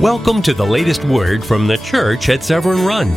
Welcome to the latest word from the church at Severn Run.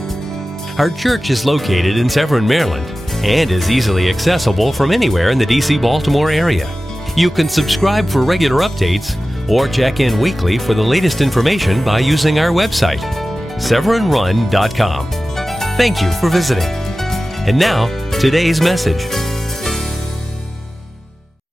Our church is located in Severn, Maryland, and is easily accessible from anywhere in the DC Baltimore area. You can subscribe for regular updates or check in weekly for the latest information by using our website, severnrun.com. Thank you for visiting. And now, today's message.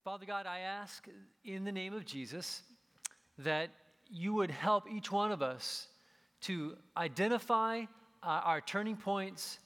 Father God, I ask in the name of Jesus that you would help each one of us to identify uh, our turning points,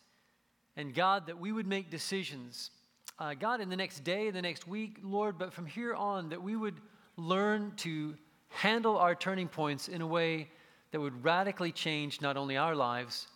and God, that we would make decisions. Uh, God, in the next day, the next week, Lord, but from here on, that we would learn to handle our turning points in a way that would radically change not only our lives,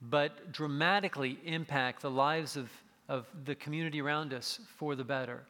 but dramatically impact the lives of, of the community around us for the better.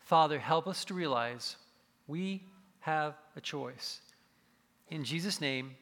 Father, help us to realize we have a choice. In Jesus' name,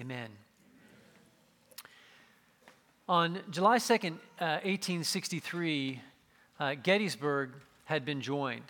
amen. On July 2nd, uh, 1863, uh, Gettysburg had been joined.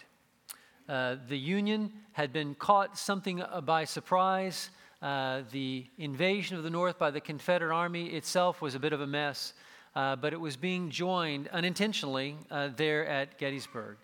Uh, the Union had been caught something uh, by surprise. Uh, the invasion of the North by the Confederate Army itself was a bit of a mess, uh, but it was being joined unintentionally there at Gettysburg.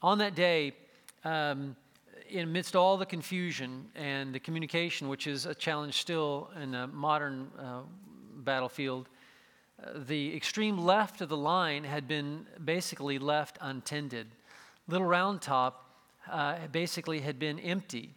On that day, um, amidst all the confusion and the communication, which is a challenge still in the modern uh, battlefield, uh, the extreme left of the line had been basically left untended. Little Round Top uh, basically had been empty.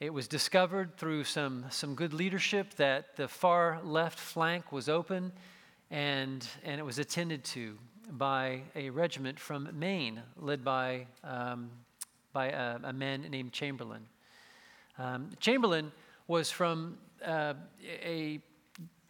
It was discovered through some, some good leadership that the far left flank was open and, and it was attended to by a regiment from Maine led by um, by a, a man named Chamberlain. Um, Chamberlain was from uh, a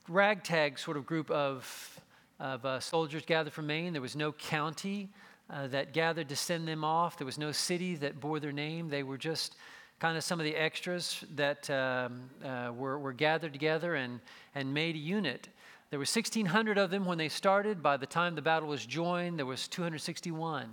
ragtag sort of group of, of uh, soldiers gathered from Maine. There was no county uh, that gathered to send them off, there was no city that bore their name. They were just kind of some of the extras that um, uh, were, were gathered together and, and made a unit. There were 1,600 of them when they started. By the time the battle was joined, there was 261.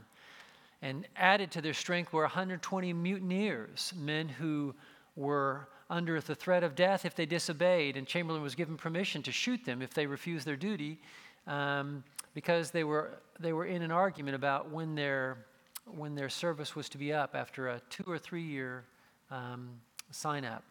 And added to their strength were 120 mutineers, men who were under the threat of death if they disobeyed. And Chamberlain was given permission to shoot them if they refused their duty um, because they were, they were in an argument about when their, when their service was to be up after a two or three year um, sign up.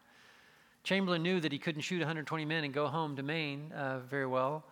Chamberlain knew that he couldn't shoot 120 men and go home to Maine uh, very well.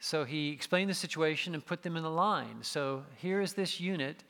So he explained the situation and put them in the line. So here is this unit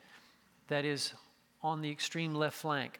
that is on the extreme left flank.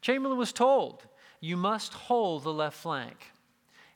Chamberlain was told, You must hold the left flank.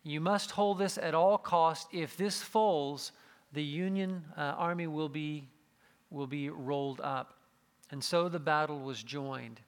You must hold this at all costs. If this falls, the Union uh, army will be, will be rolled up. And so the battle was joined.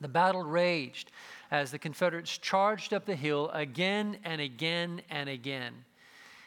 The battle raged as the Confederates charged up the hill again and again and again.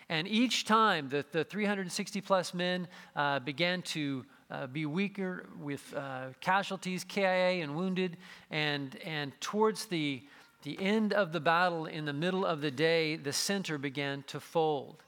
And each time the, the 360 plus men uh, began to uh, be weaker with uh, casualties, KIA, and wounded. And, and towards the, the end of the battle, in the middle of the day, the center began to fold.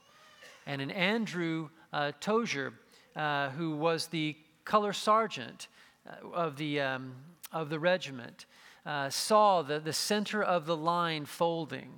And an Andrew uh, Tozier, uh, who was the color sergeant uh, of, the, um, of the regiment, uh, saw the, the center of the line folding,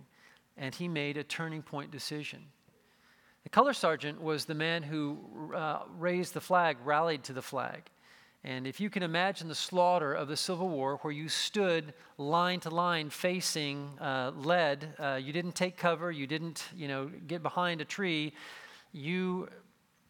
and he made a turning point decision. The color sergeant was the man who uh, raised the flag, rallied to the flag. And if you can imagine the slaughter of the Civil War, where you stood line to line facing uh, lead, uh, you didn't take cover, you didn't, you know, get behind a tree, you,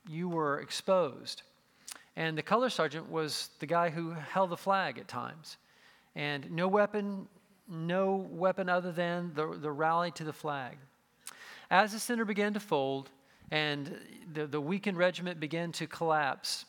you were exposed. And the color sergeant was the guy who held the flag at times. And no weapon, no weapon other than the, the rally to the flag. As the center began to fold, and the, the weakened regiment began to collapse.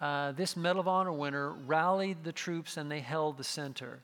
Uh, this Medal of Honor winner rallied the troops and they held the center.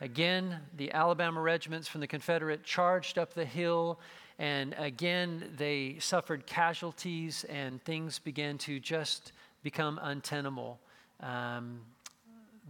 Again, the Alabama regiments from the Confederate charged up the hill, and again, they suffered casualties, and things began to just become untenable. Um,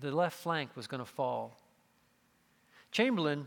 the left flank was going to fall. Chamberlain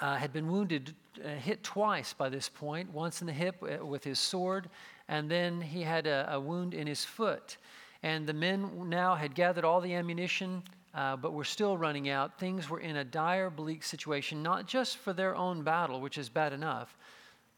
uh, had been wounded, uh, hit twice by this point, once in the hip uh, with his sword, and then he had a, a wound in his foot. And the men now had gathered all the ammunition. uh, but were still running out. Things were in a dire, bleak situation, not just for their own battle, which is bad enough,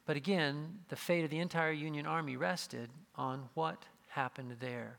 but again, the fate of the entire Union Army rested on what happened there.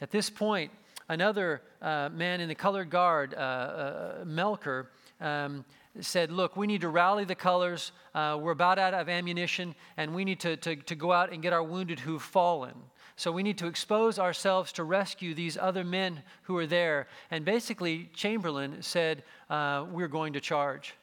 At this point, another uh, man in the colored guard, uh, uh, Melcher, um, said, Look, we need to rally the colors. Uh, we're about out of ammunition, and we need to, to, to go out and get our wounded who've fallen. So we need to expose ourselves to rescue these other men who are there. And basically, Chamberlain said, uh, We're going to charge.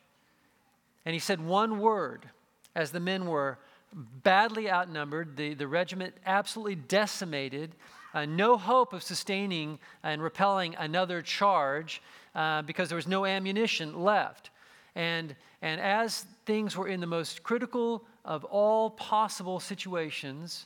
And he said one word as the men were badly outnumbered, the, the regiment absolutely decimated, uh, no hope of sustaining and repelling another charge uh, because there was no ammunition left. And, and as things were in the most critical of all possible situations,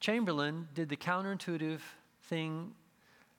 Chamberlain did the counterintuitive thing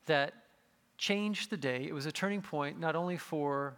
that changed the day. It was a turning point not only for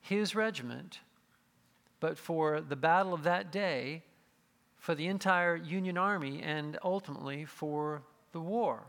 his regiment, but for the battle of that day, for the entire Union Army, and ultimately for the war.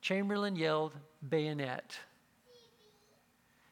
Chamberlain yelled, bayonet.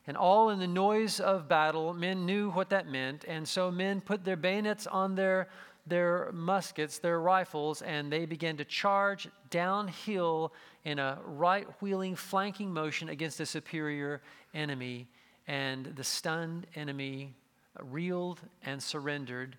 And all in the noise of battle, men knew what that meant, and so men put their bayonets on their, their muskets, their rifles, and they began to charge downhill in a right wheeling, flanking motion against a superior enemy. And the stunned enemy reeled and surrendered.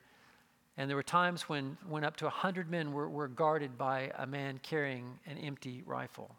And there were times when, when up to 100 men were, were guarded by a man carrying an empty rifle.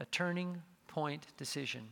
A turning point decision.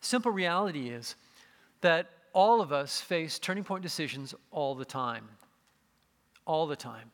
Simple reality is that all of us face turning point decisions all the time. All the time.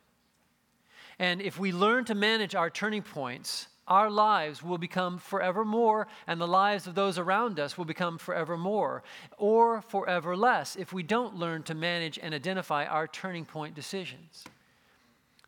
And if we learn to manage our turning points, our lives will become forever more, and the lives of those around us will become forever more, or forever less if we don't learn to manage and identify our turning point decisions.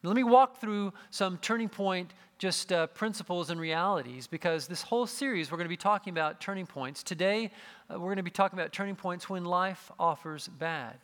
Let me walk through some turning point just uh, principles and realities because this whole series we're going to be talking about turning points. Today, uh, we're going to be talking about turning points when life offers bad.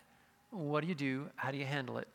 What do you do? How do you handle it?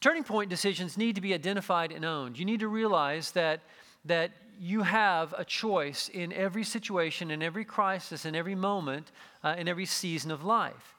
Turning point decisions need to be identified and owned. You need to realize that, that you have a choice in every situation, in every crisis, in every moment, uh, in every season of life.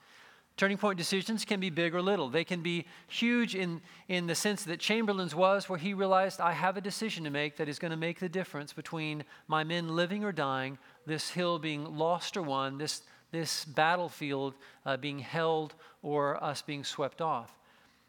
Turning point decisions can be big or little. They can be huge in, in the sense that Chamberlain's was, where he realized, I have a decision to make that is going to make the difference between my men living or dying, this hill being lost or won, this, this battlefield uh, being held or us being swept off.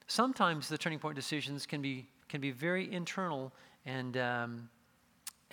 Sometimes the turning point decisions can be, can be very internal and, um,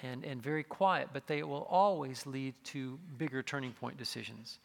and, and very quiet, but they will always lead to bigger turning point decisions.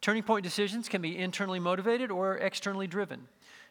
Turning point decisions can be internally motivated or externally driven.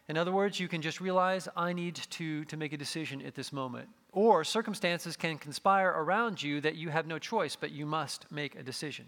In other words, you can just realize, I need to, to make a decision at this moment. Or circumstances can conspire around you that you have no choice, but you must make a decision.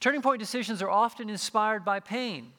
Turning point decisions are often inspired by pain,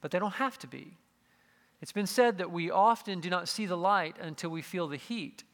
but they don't have to be. It's been said that we often do not see the light until we feel the heat,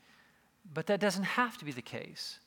but that doesn't have to be the case.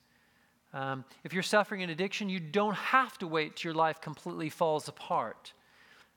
Um, if you're suffering an addiction, you don't have to wait till your life completely falls apart.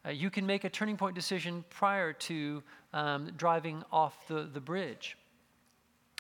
Uh, you can make a turning point decision prior to um, driving off the, the bridge.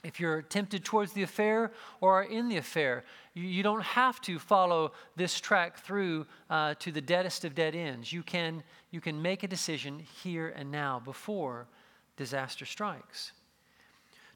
If you're tempted towards the affair or are in the affair, you, you don't have to follow this track through uh, to the deadest of dead ends. You can, you can make a decision here and now before disaster strikes.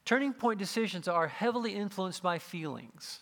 Turning point decisions are heavily influenced by feelings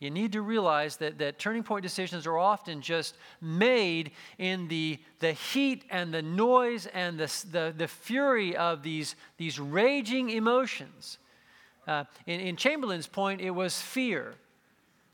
you need to realize that, that turning point decisions are often just made in the, the heat and the noise and the, the, the fury of these, these raging emotions. Uh, in, in Chamberlain's point, it was fear.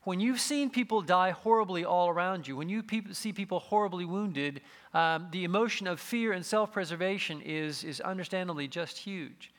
When you've seen people die horribly all around you, when you see people horribly wounded, um, the emotion of fear and self preservation is, is understandably just huge.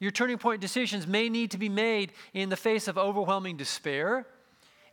Your turning point decisions may need to be made in the face of overwhelming despair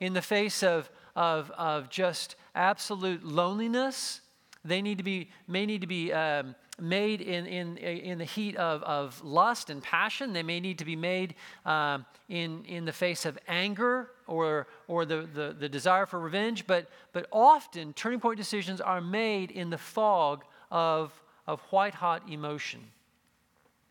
in the face of, of, of just absolute loneliness. They need to be, may need to be um, made in, in, in the heat of, of lust and passion. They may need to be made um, in, in the face of anger or, or the, the, the desire for revenge. But, but often, turning point decisions are made in the fog of, of white hot emotion.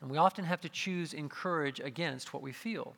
And we often have to choose in courage against what we feel.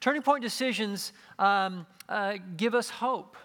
Turning point decisions um, uh, give us hope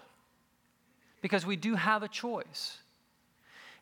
because we do have a choice.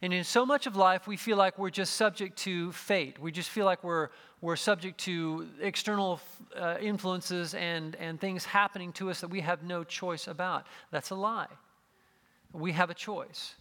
And in so much of life, we feel like we're just subject to fate. We just feel like we're, we're subject to external uh, influences and, and things happening to us that we have no choice about. That's a lie. We have a choice.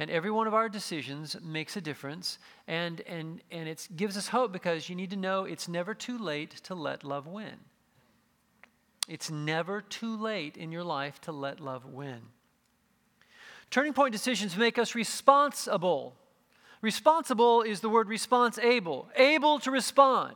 And every one of our decisions makes a difference. And, and, and it gives us hope because you need to know it's never too late to let love win. It's never too late in your life to let love win. Turning point decisions make us responsible. Responsible is the word response able, able to respond.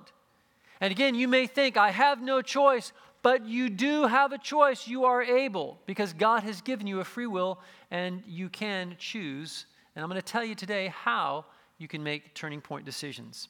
And again, you may think, I have no choice, but you do have a choice. You are able because God has given you a free will and you can choose. And I'm going to tell you today how you can make turning point decisions.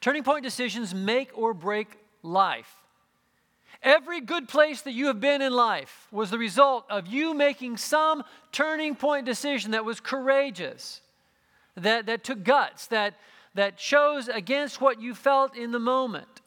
Turning point decisions make or break life. Every good place that you have been in life was the result of you making some turning point decision that was courageous, that, that took guts, that, that chose against what you felt in the moment.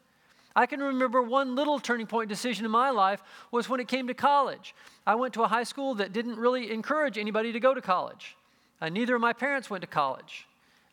I can remember one little turning point decision in my life was when it came to college. I went to a high school that didn't really encourage anybody to go to college. Uh, neither of my parents went to college.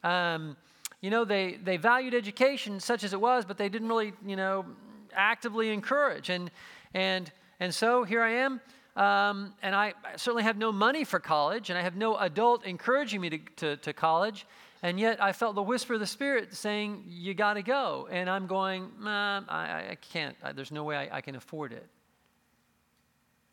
Um, you know, they, they valued education such as it was, but they didn't really, you know, actively encourage. And, and, and so here I am. Um, and I certainly have no money for college, and I have no adult encouraging me to, to, to college. And yet I felt the whisper of the Spirit saying, You got to go. And I'm going, I, I can't. I, there's no way I, I, can afford it.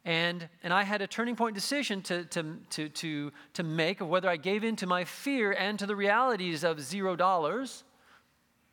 And, and I had a turning point decision to, to, to, to, to make of whether I gave in to my fear and to the realities of zero dollars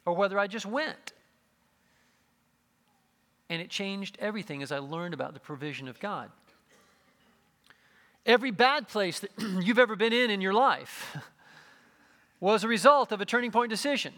or whether I just went. And it changed everything as I learned about the provision of God. Every bad place that you've ever been in in your life was a result of a turning point decision.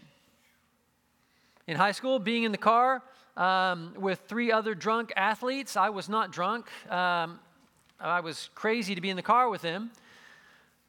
In high school, being in the car um, with three other drunk athletes, I was not drunk. Um, I was crazy to be in the car with them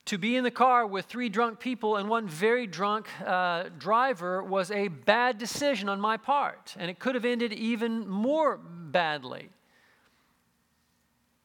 to be in the car with three drunk people and one very drunk uh, driver was a bad decision on my part, and it could have ended even more badly.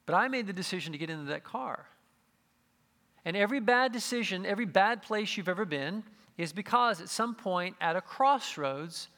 But I made the decision to get into that car. And every bad decision, every bad place you've ever been, is because at some point at a crossroads,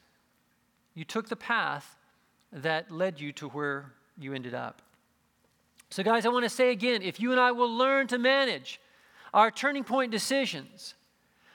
you took the path that led you to where you ended up. So, guys, I want to say again if you and I will learn to manage our turning point decisions,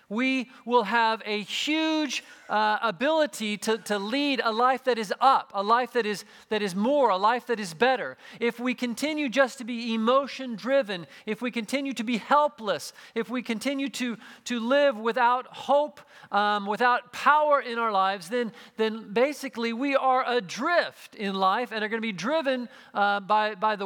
we will have a huge uh, ability to, to lead a life that is up, a life that is, that is more, a life that is better. If we continue just to be emotion driven, if we continue to be helpless, if we continue to, to live without hope, um, without power in our lives, then, then basically we are adrift in life and are going to be driven uh, by, by the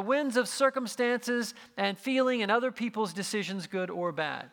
winds of circumstances and feeling and other people's decisions, good or bad.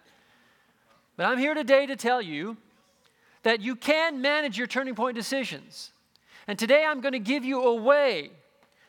But I'm here today to tell you that you can manage your turning point decisions. And today I'm going to give you a way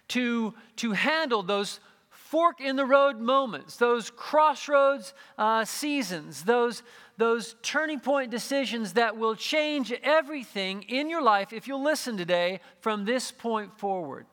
to, to handle those fork in the road moments, those crossroads uh, seasons, those, those turning point decisions that will change everything in your life if you'll listen today from this point forward.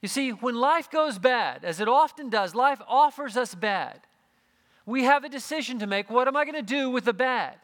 You see, when life goes bad, as it often does, life offers us bad we have a decision to make. What am I going to do with the bad?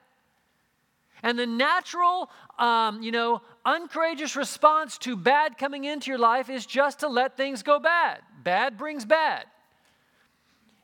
And the natural, um, you know, uncourageous response to bad coming into your life is just to let things go bad. Bad brings bad.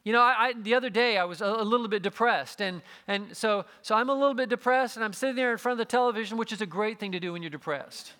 You know, I, I, the other day I was a, a, little bit depressed, and, and so, so I'm a little bit depressed, and I'm sitting there in front of the television, which is a great thing to do when you're depressed.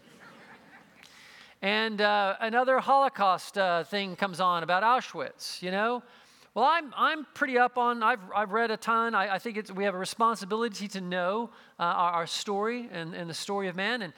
and uh, another Holocaust uh, thing comes on about Auschwitz, you know, well, I'm, I'm pretty up on, I've, I've read a ton. I, I think it's, we have a responsibility to know uh, our, our, story and, and the story of man. And,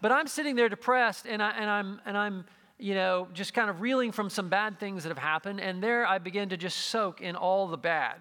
but I'm sitting there depressed and, I, and, I'm, and I'm, you know, just kind of reeling from some bad things that have happened. And there I begin to just soak in all the bad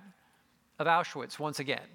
of Auschwitz once again.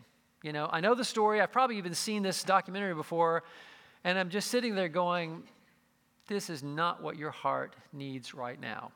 You know, I know the story. I've probably even seen this documentary before. And I'm just sitting there going, this is not what your heart needs right now.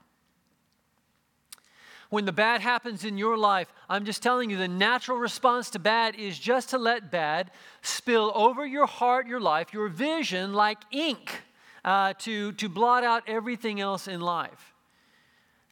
When the bad happens in your life, I'm just telling you the natural response to bad is just to let bad spill over your heart, your life, your vision like ink uh, to, to blot out everything else in life.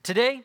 Today,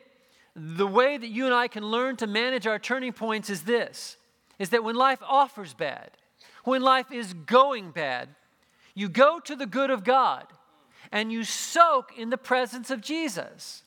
the way that you and I can learn to manage our turning points is this is that when life offers bad, when life is going bad, you go to the good of God and you soak in the presence of Jesus.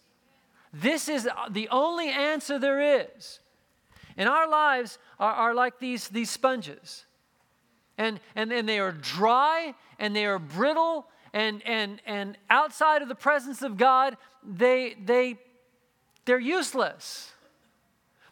This is the only answer there is. And our lives are, are like these, these sponges. And, and, and they are dry and they are brittle and, and, and outside of the presence of God, they, they, they're useless.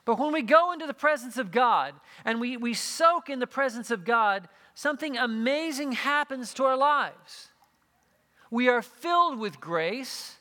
But when we go into the presence of God and we, we soak in the presence of God, something amazing happens to our lives. We are filled with grace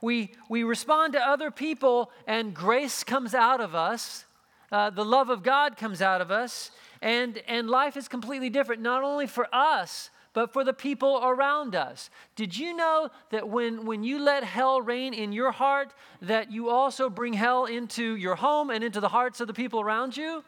we, we respond to other people, and grace comes out of us. Uh, the love of God comes out of us, and, and life is completely different, not only for us, but for the people around us. Did you know that when, when you let hell reign in your heart, that you also bring hell into your home and into the hearts of the people around you?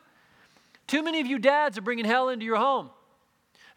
Too many of you dads are bringing hell into your home.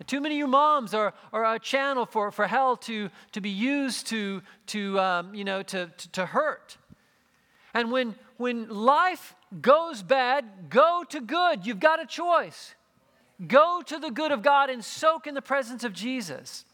Too many of you moms are, are a channel for, for hell to, to be used to, to, um, you know, to, to, to hurt. And when, when life goes bad, go to good. You've got a choice. Go to the good of God and soak in the presence of Jesus.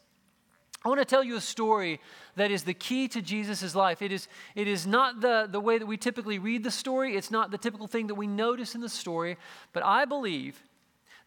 I want to tell you a story that is the key to Jesus' life. It is, it is not the, the way that we typically read the story, it's not the typical thing that we notice in the story, but I believe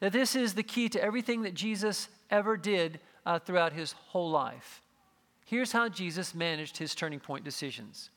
that this is the key to everything that Jesus ever did uh, throughout his whole life. Here's how Jesus managed his turning point decisions.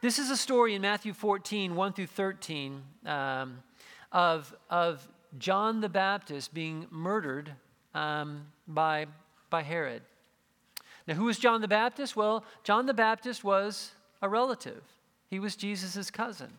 This is a story in Matthew 14, 1 through 13, um, of, of John the Baptist being murdered um, by, by Herod. Now, who was John the Baptist? Well, John the Baptist was a relative, he was Jesus' cousin.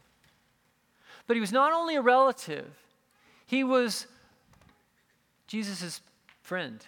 But he was not only a relative, he was Jesus' friend,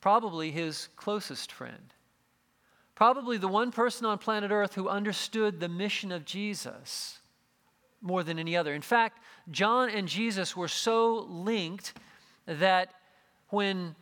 probably his closest friend, probably the one person on planet Earth who understood the mission of Jesus more than any other. In fact, John and Jesus were so linked that when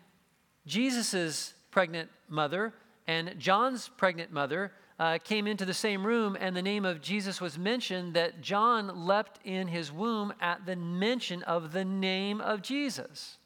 Jesus' pregnant mother and John's pregnant mother uh, came into the same room and the name of Jesus was mentioned, that John leapt in his womb at the mention of the name of Jesus.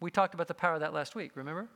We talked about the power of that last week, remember?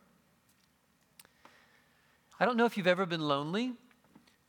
I don't know if you've ever been lonely,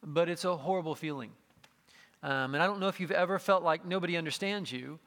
but it's a horrible feeling. Um, and I don't know if you've ever felt like nobody understands you,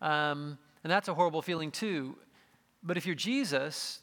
um, and that's a horrible feeling too. But if you're Jesus,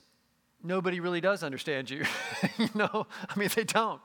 nobody really does understand you. you know, I mean, they don't.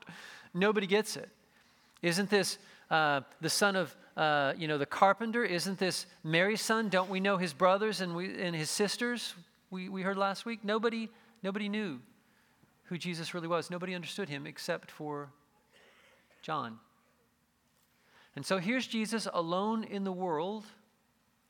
Nobody gets it. Isn't this uh, the son of, uh, you know, the carpenter? Isn't this Mary's son? Don't we know his brothers and, we, and his sisters? We, we heard last week. Nobody, nobody knew who Jesus really was. Nobody understood him except for John. And so here's Jesus alone in the world,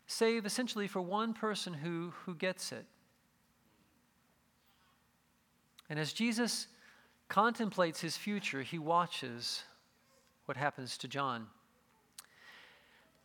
save essentially for one person who, who gets it. And as Jesus contemplates his future, he watches what happens to John.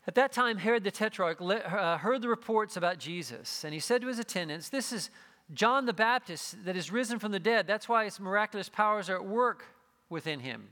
At that time, Herod the Tetrarch uh, heard the reports about Jesus, and he said to his attendants, This is John the Baptist that is risen from the dead. That's why his miraculous powers are at work within him.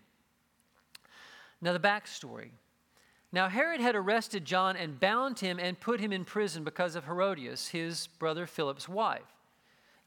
Now, the backstory. Now, Herod had arrested John and bound him and put him in prison because of Herodias, his brother Philip's wife.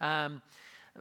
Um,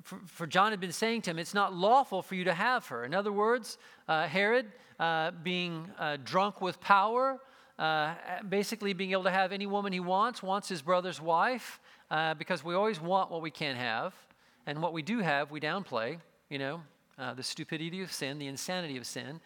for, for, John had been saying to him, It's not lawful for you to have her. In other words, uh, Herod, uh, being uh, drunk with power, uh, basically being able to have any woman he wants, wants his brother's wife, uh, because we always want what we can't have. And what we do have, we downplay, you know, uh, the stupidity of sin, the insanity of sin.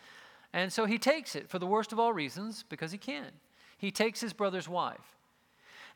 And so he takes it for the worst of all reasons because he can. He takes his brother's wife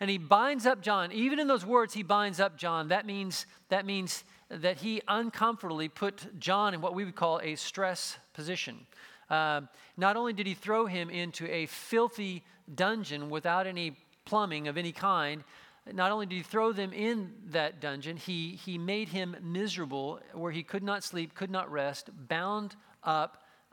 and he binds up John. Even in those words, he binds up John. That means, that means that he uncomfortably put John in what we would call a stress position. Uh, not only did he throw him into a filthy dungeon without any plumbing of any kind, not only did he throw them in that dungeon, he, he made him miserable where he could not sleep, could not rest, bound up,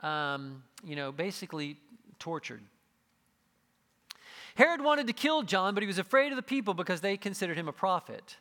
um, you know, basically tortured. Herod wanted to kill John, but he was afraid of the people because they considered him a prophet.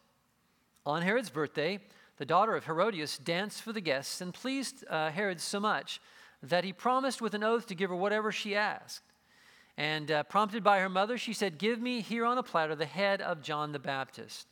On Herod's birthday, the daughter of Herodias danced for the guests and pleased uh, Herod so much that he promised with an oath to give her whatever she asked. And uh, prompted by her mother, she said, Give me here on a platter the head of John the Baptist.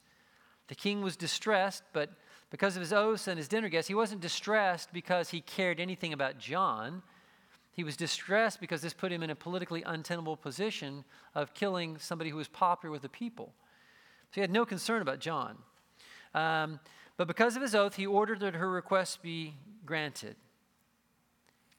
The king was distressed, but because of his oaths and his dinner guests, he wasn't distressed because he cared anything about John. He was distressed because this put him in a politically untenable position of killing somebody who was popular with the people. So he had no concern about John. Um, but because of his oath, he ordered that her request be granted.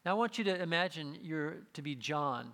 Now I want you to imagine you're to be John.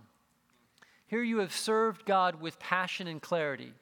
Here you have served God with passion and clarity.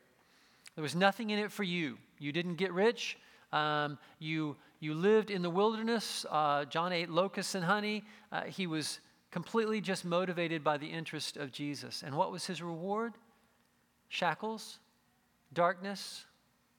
There was nothing in it for you. You didn't get rich. Um, you, you lived in the wilderness. Uh, John ate locusts and honey. Uh, he was completely just motivated by the interest of Jesus. And what was his reward? Shackles, darkness,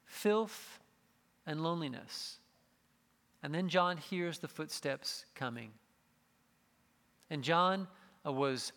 filth, and loneliness. And then John hears the footsteps coming. And John uh, was,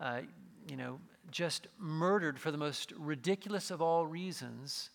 uh, you know, just murdered for the most ridiculous of all reasons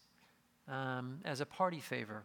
um, as a party favor.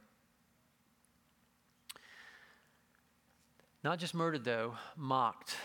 Not just murdered, though, mocked.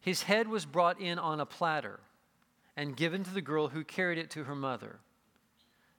His head was brought in on a platter and given to the girl who carried it to her mother.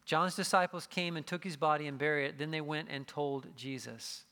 John's disciples came and took his body and buried it. Then they went and told Jesus.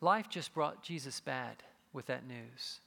Life just brought Jesus bad with that news.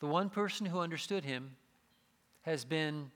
The one person who understood him has been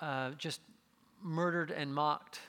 uh, just murdered and mocked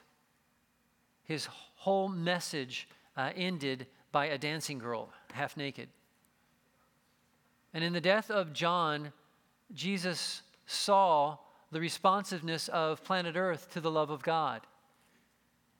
his whole message uh, ended by a dancing girl, half naked. And in the death of John, Jesus saw the responsiveness of planet Earth to the love of God.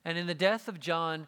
And in the death of John,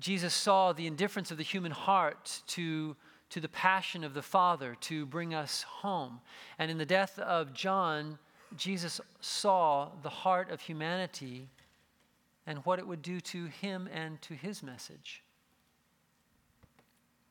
Jesus saw the indifference of the human heart to, to the passion of the Father to bring us home. And in the death of John, Jesus saw the heart of humanity and what it would do to him and to his message.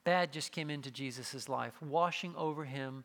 Bad just came into Jesus' life, washing over him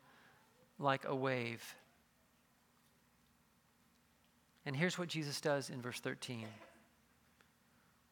like a wave. And here's what Jesus does in verse 13.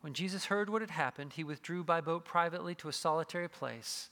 When Jesus heard what had happened, he withdrew by boat privately to a solitary place.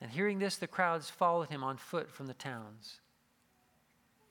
And hearing this, the crowds followed him on foot from the towns.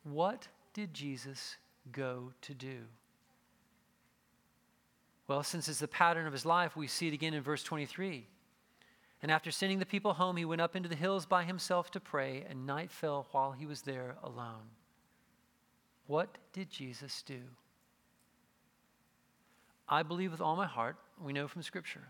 What did Jesus go to do? Well, since it's the pattern of his life, we see it again in verse 23. And after sending the people home, he went up into the hills by himself to pray, and night fell while he was there alone. What did Jesus do? I believe with all my heart, we know from Scripture,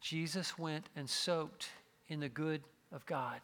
Jesus went and soaked in the good of God.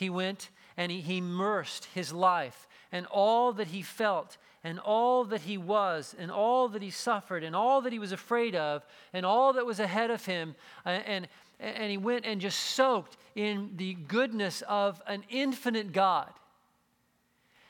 He went and he, immersed his life and all that he felt and all that he was and all that he suffered and all that he was afraid of and all that was ahead of him. Uh, and, and he went and just soaked in the goodness of an infinite God.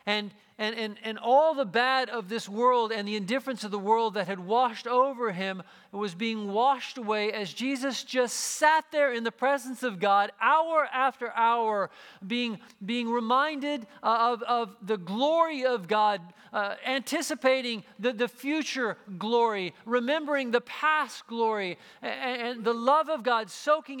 And and, and, and all the bad of this world and the indifference of the world that had washed over him was being washed away as Jesus just sat there in the presence of God hour after hour, being, being reminded uh, of, of the glory of God, uh, anticipating the, the future glory, remembering the past glory, and, and the love of God soaking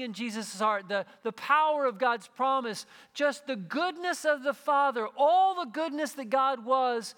in Jesus' heart, the, the power of God's promise, just the goodness of the Father, all the goodness that God God was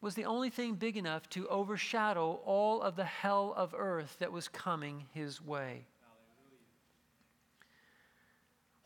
was the only thing big enough to overshadow all of the hell of earth that was coming his way.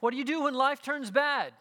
What do you do when life turns bad?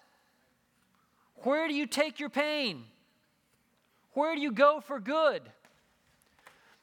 Where do you take your pain? Where do you go for good?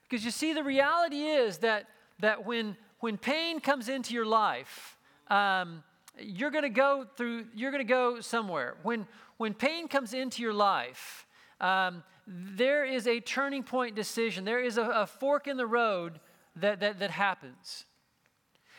Because you see, the reality is that, that when, when pain comes into your life, um, you're going to go through, you're going to go somewhere. When, when pain comes into your life, um, there is a turning point decision. There is a, a fork in the road that, that, that happens.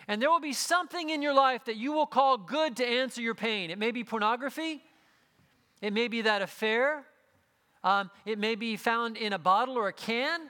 And there will be something in your life that you will call good to answer your pain. It may be pornography, it may be that affair, um, it may be found in a bottle or a can,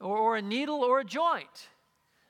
or, or a needle or a joint.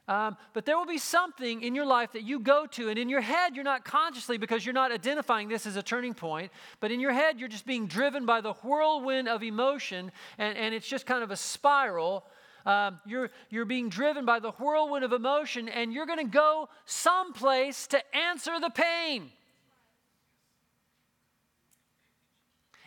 Um, but there will be something in your life that you go to, and in your head, you're not consciously because you're not identifying this as a turning point, but in your head, you're just being driven by the whirlwind of emotion, and, and it's just kind of a spiral. Um, you're, you're being driven by the whirlwind of emotion, and you're going to go someplace to answer the pain.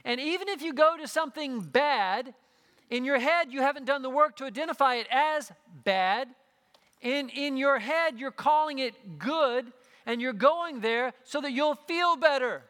And even if you go to something bad, in your head, you haven't done the work to identify it as bad in, in your head, you're calling it good, and you're going there so that you'll feel better,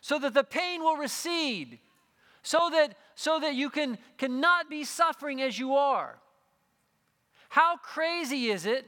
so that the pain will recede, so that, so that you can, cannot be suffering as you are. How crazy is it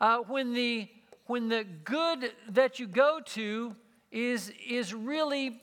uh, when, the, when the good that you go to is, is really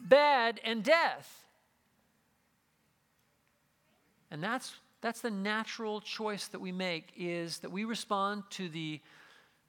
bad and death? And that's that's the natural choice that we make is that we respond to the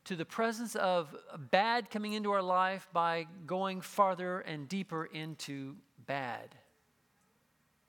to the presence of bad coming into our life by going farther and deeper into bad.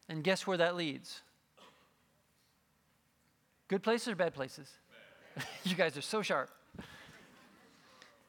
And guess where that leads? Good places or bad places? you guys are so sharp.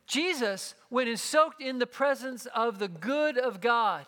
Jesus, when is soaked in the presence of the good of God,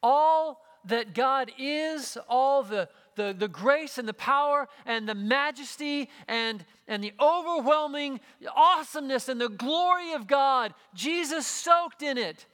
all that God is, all the the, the grace and the power and the majesty and, and the overwhelming awesomeness and the glory of God. Jesus soaked in it.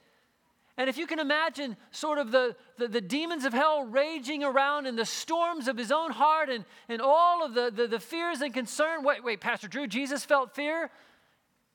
And if you can imagine sort of the, the, the, demons of hell raging around in the storms of his own heart and, and all of the, the, the fears and concern. Wait, wait, Pastor Drew, Jesus felt fear?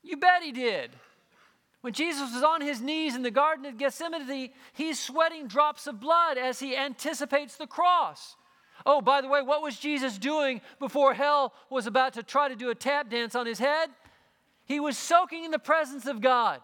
You bet he did. When Jesus was on his knees in the Garden of Gethsemane, he's sweating drops of blood as he anticipates the cross. Oh, by the way, what was Jesus doing before hell was about to try to do a tap dance on his head? He was soaking in the presence of God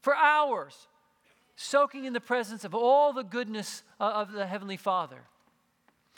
for hours, soaking in the presence of all the goodness of the Heavenly Father.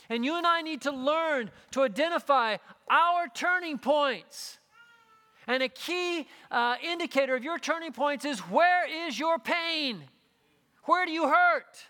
And you and I need to learn to identify our turning points. And a key uh, indicator of your turning points is where is your pain? Where do you hurt?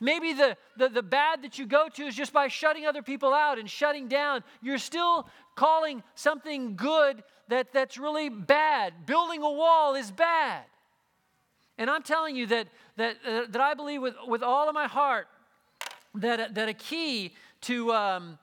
Maybe the, the, the bad that you go to is just by shutting other people out and shutting down. You're still calling something good that, that's really bad. Building a wall is bad. And I'm telling you that, that, uh, that I believe with, with all of my heart that, that a key to, um,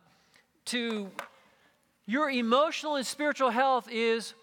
to your emotional and spiritual health is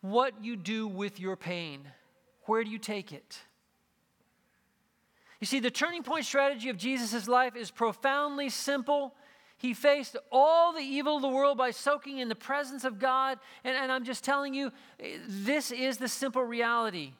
what you do with your pain. Where do you take it? You see, the turning point strategy of Jesus' life is profoundly simple. He faced all the evil of the world by soaking in the presence of God. And, and I'm just telling you, this is the simple reality.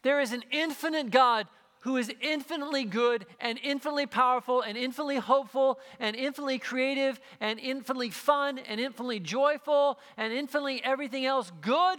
There is an infinite God who is infinitely good and infinitely powerful and infinitely hopeful and infinitely creative and infinitely fun and infinitely joyful and infinitely everything else good.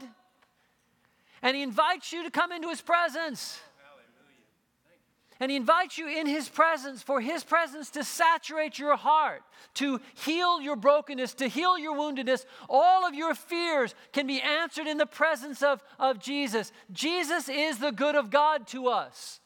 And He invites you to come into His presence. And he invites you in his presence for his presence to saturate your heart, to heal your brokenness, to heal your woundedness. All of your fears can be answered in the presence of, of Jesus. Jesus is the good of God to us.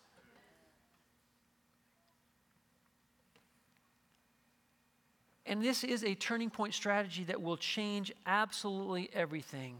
And this is a turning point strategy that will change absolutely everything.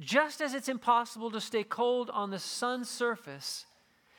Just as it's impossible to stay cold on the sun's surface,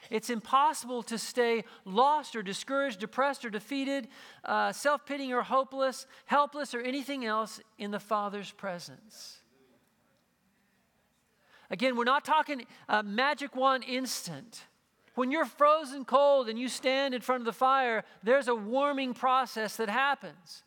it's impossible to stay lost or discouraged, depressed or defeated, uh, self pitying or hopeless, helpless or anything else in the Father's presence. Again, we're not talking a magic one instant. When you're frozen cold and you stand in front of the fire, there's a warming process that happens.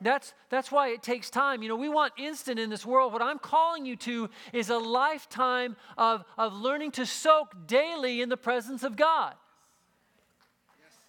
That's, that's why it takes time. You know, we want instant in this world. What I'm calling you to is a lifetime of, of learning to soak daily in the presence of God.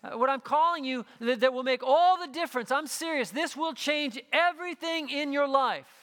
Uh, what I'm calling you that, that will make all the difference, I'm serious, this will change everything in your life.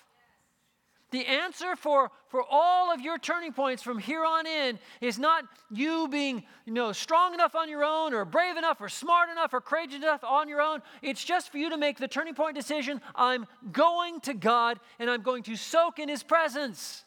The answer for, for all of your turning points from here on in is not you being you know, strong enough on your own or brave enough or smart enough or courageous enough on your own. It's just for you to make the turning point decision I'm going to God and I'm going to soak in His presence.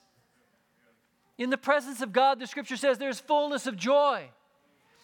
In the presence of God, the scripture says there's fullness of joy.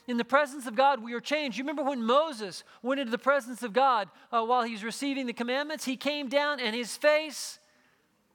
In the presence of God, we are changed. You remember when Moses went into the presence of God uh, while he was receiving the commandments? He came down and his face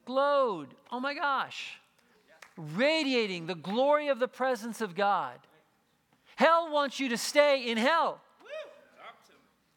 glowed. Oh my gosh. Radiating the glory of the presence of God. Hell wants you to stay in hell.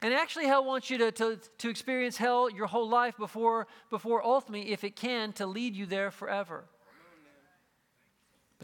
And actually, hell wants you to, to, to experience hell your whole life before, before ultimately, if it can, to lead you there forever.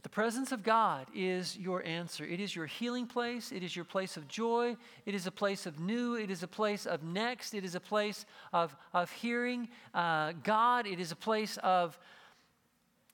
But the presence of God is your answer. It is your healing place. It is your place of joy. It is a place of new. It is a place of next. It is a place of, of hearing uh, God. It is a place of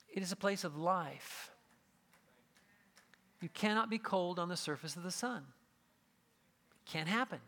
it is a place of life. You cannot be cold on the surface of the sun. Can't happen.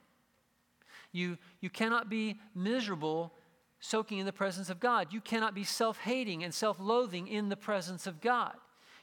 You, you cannot be miserable soaking in the presence of God. You cannot be self hating and self loathing in the presence of God.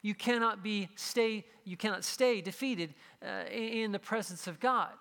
You cannot, be stay, you cannot stay defeated uh, in the presence of God.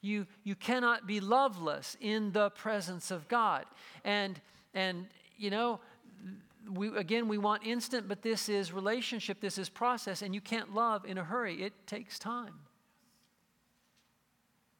You, you cannot be loveless in the presence of God. And, and you know, we, again, we want instant, but this is relationship, this is process, and you can't love in a hurry. It takes time.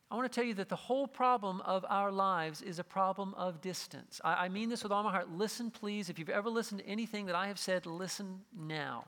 I want to tell you that the whole problem of our lives is a problem of distance. I, I, mean this with all my heart. Listen, please. If you've ever listened to anything that I have said, listen now.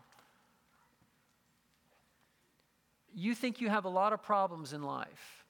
You think you have a lot of problems in life.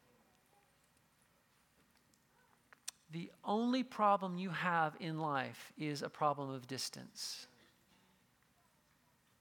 The only problem you have in life is a problem of distance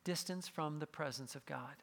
distance from the presence of God.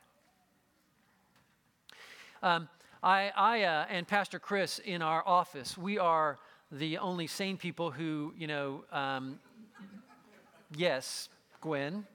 Um, I, I uh, and Pastor Chris in our office, we are the only sane people who, you know, um, yes, Gwen.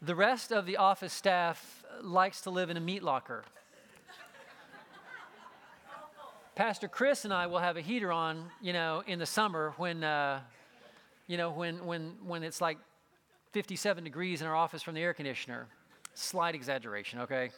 The rest of the office staff likes to live in a meat locker. Pastor Chris and I will have a heater on, you know, in the summer when, uh, you know, when, when, when it's like 57 degrees in our office from the air conditioner. Slight exaggeration, okay?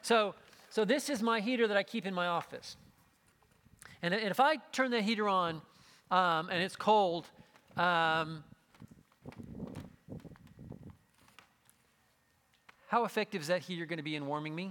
So, so this is my heater that I keep in my office. And, and if I turn the heater on um, and it's cold, um, how effective is that heater going to be in warming me?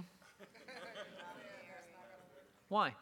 Why?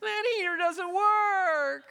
That heater doesn't work.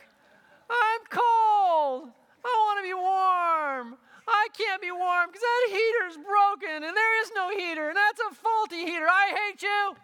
I'm cold. I want to be warm. I can't be warm because that heater's broken and there is no heater and that's a faulty heater. I hate you.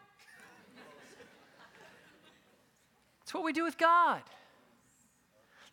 It's what we do with God.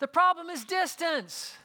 The problem is distance.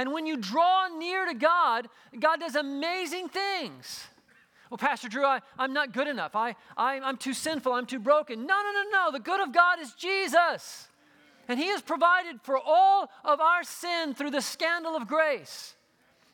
And when you draw near to God, God does amazing things. Well, Pastor Drew, I, I'm not good enough. I, I, I'm too sinful. I'm too broken. No, no, no, no. The good of God is Jesus. And he has provided for all of our sin through the scandal of grace.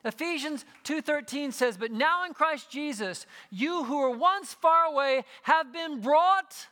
Ephesians 2:13 says, "But now in Christ Jesus, you who were once far away have been brought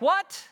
what?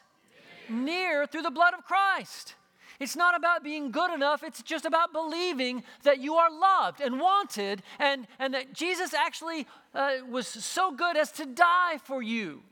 Near through the blood of Christ." It's not about being good enough, it's just about believing that you are loved and wanted and, and that Jesus actually uh, was so good as to die for you.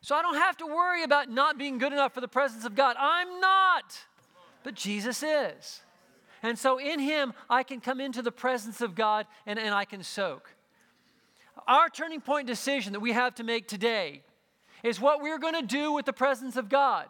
So I don't have to worry about not being good enough for the presence of God. I'm not, but Jesus is. And so in Him, I can come into the presence of God and, and I can soak. Our turning point decision that we have to make today is what we're going to do with the presence of God.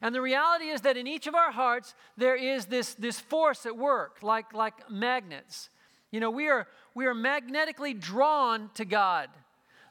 And the reality is that in each of our hearts, there is this, this force at work, like, like magnets. You know, we are, we are magnetically drawn to God.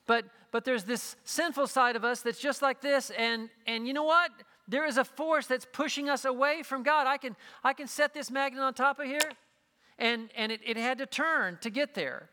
But but there's this sinful side of us that's just like this and and you know what? There is a force that's pushing us away from god. I can i can set this magnet on top of here and and it, it had to turn to get there.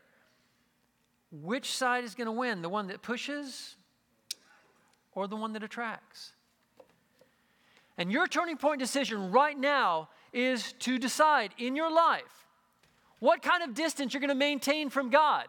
Which side is going to win? The one that pushes or the one that attracts and your turning point decision right now is to decide in your life what kind of distance you're going to maintain from god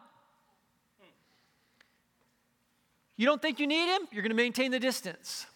You don't think you need him? You're going to maintain the distance.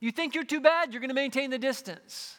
You think you're too bad? You're going to maintain the distance.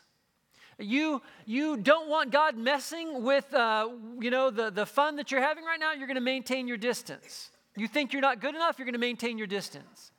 You, you don't want God messing with, uh, you know, the, the fun that you're having right now? You're going to maintain your distance. You think you're not good enough? You're going to maintain your distance.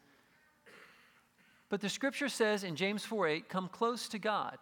But the scripture says in James 4 8, come close to God,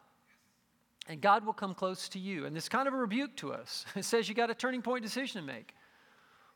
and God will come close to you. And this kind of a rebuke to us. It says you got a turning point decision to make.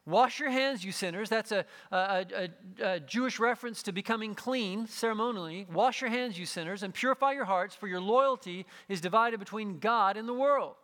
Wash your hands, you sinners. That's a, a, a, a, Jewish reference to becoming clean ceremonially. Wash your hands, you sinners, and purify your hearts, for your loyalty is divided between God and the world.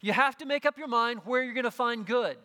You have to make up your mind where you're going to find good.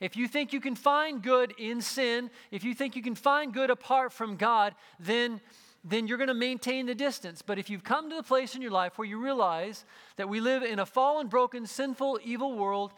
If you think you can find good in sin, if you think you can find good apart from God, then, then you're going to maintain the distance. But if you've come to the place in your life where you realize that we live in a fallen, broken, sinful, evil world,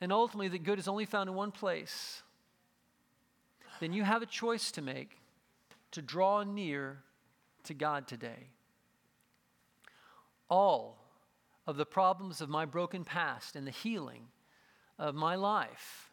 and ultimately that good is only found in one place, then you have a choice to make to draw near to God today. All of the problems of my broken past and the healing of my life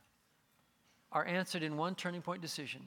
are answered in one turning point decision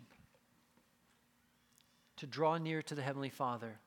to draw near to the Heavenly Father.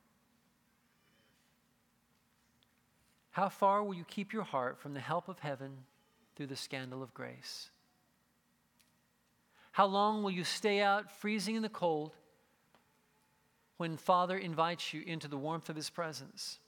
How far will you keep your heart from the help of heaven? through the scandal of grace? How long will you stay out freezing in the cold when Father invites you into the warmth of His presence?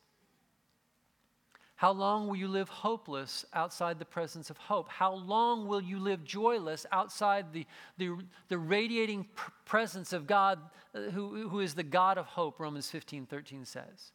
How long will you live hopeless outside the presence of hope? How long will you live joyless outside the, the, the radiating pr- presence of God, uh, who, who is the God of hope, Romans 15 13 says?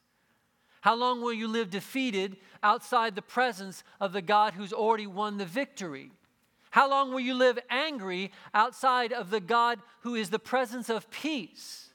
How long will you live defeated outside the presence of the God who's already won the victory? How long will you live angry outside of the God who is the presence of peace?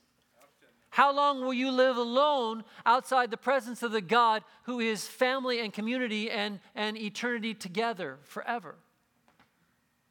How long will you live alone outside the presence of the God who is family and community and, and eternity together forever?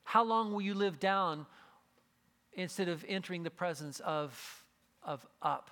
How long will you live down instead of entering the presence of, of up?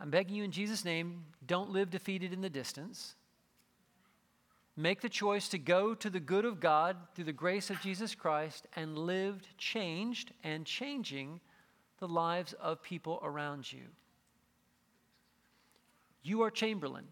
I'm begging you in Jesus' name, don't live defeated in the distance. Make the choice to go to the good of God through the grace of Jesus Christ and lived changed and changing the lives of people around you. You are Chamberlain.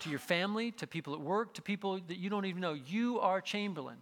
To your family, to people at work, to people that you don't even know, you are Chamberlain.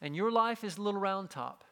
And your life is little round top.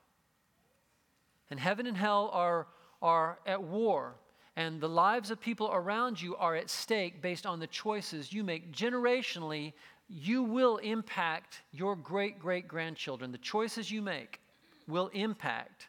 And heaven and hell are are at war and the lives of people around you are at stake based on the choices you make generationally, you will impact your great great grandchildren. The choices you make will impact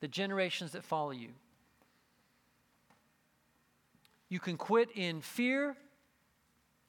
the generations that follow you. You can quit in fear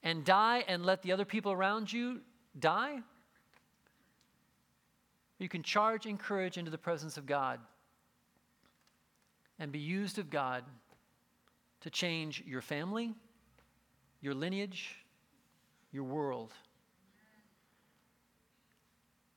and die and let the other people around you die. You can charge and courage into the presence of God and be used of God to change your family, your lineage, your world.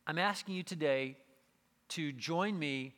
I'm asking you today to join me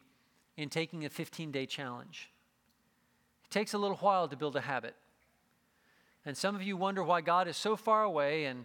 in taking a 15 day challenge. It takes a little while to build a habit. And some of you wonder why God is so far away, and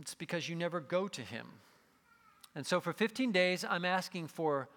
it's because you never go to Him. And so for 15 days, I'm asking for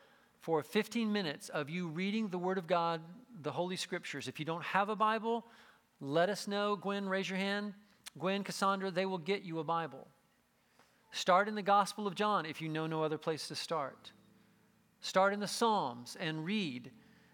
for 15 minutes of you reading the Word of God, the Holy Scriptures. If you don't have a Bible, let us know. Gwen, raise your hand. Gwen, Cassandra, they will get you a Bible. Start in the Gospel of John if you know no other place to start. Start in the Psalms and read.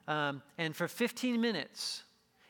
Um, and for 15 minutes,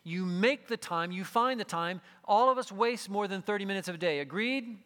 you make the time, you find the time. All of us waste more than 30 minutes a day. Agreed?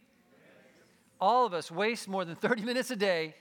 All of us waste more than 30 minutes a day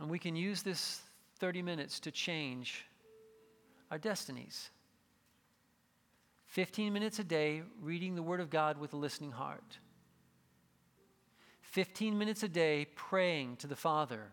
and we can use this 30 minutes to change our destinies. 15 minutes a day reading the Word of God with a listening heart. 15 minutes a day praying to the Father,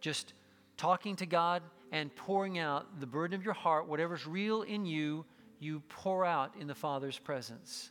just talking to God and pouring out the burden of your heart, whatever's real in you, you pour out in the Father's presence.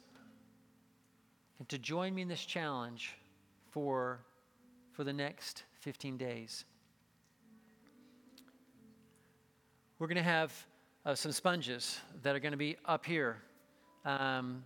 And to join me in this challenge for, for the next 15 days. We're going to have uh, some sponges that are going to be up here. Um,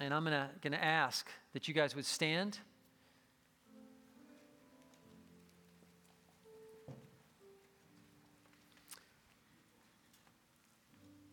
and I'm going to ask that you guys would stand.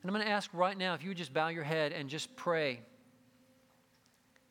And I'm going to ask right now if you would just bow your head and just pray.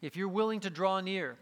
If you're willing to draw near,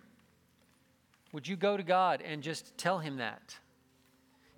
would you go to God and just tell Him that?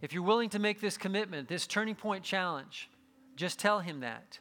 if you're willing to make this commitment, this turning point challenge, Just tell him that.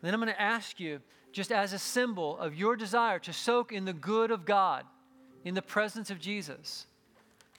Then I'm going to ask you, just as a symbol of your desire to soak in the good of God, in the presence of Jesus,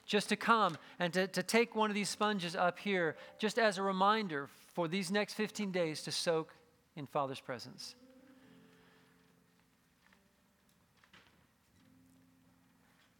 just to come and to, to take one of these sponges up here, just as a reminder for these next 15 days to soak in Father's presence.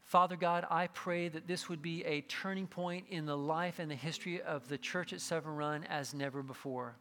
Father God, I pray that this would be a turning point in the life and the history of the church at Severn Run as never before.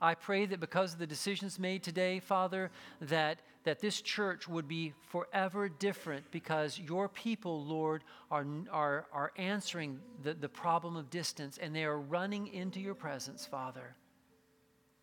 I pray that because of the decisions made today, Father, that, that this church would be forever different because your people, Lord, are, are, are answering the, the problem of distance and they are running into your presence, Father,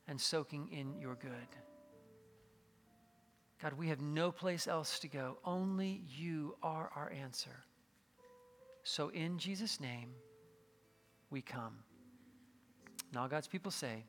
and soaking in your good. God, we have no place else to go. Only you are our answer. So, in Jesus' name, we come. Now, God's people say,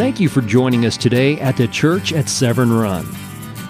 Thank you for joining us today at the Church at Severn Run.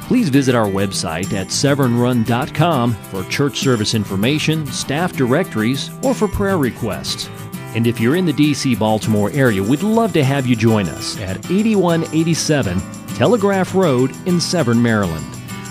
Please visit our website at severnrun.com for church service information, staff directories, or for prayer requests. And if you're in the DC Baltimore area, we'd love to have you join us at 8187 Telegraph Road in Severn, Maryland.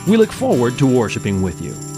We look forward to worshiping with you.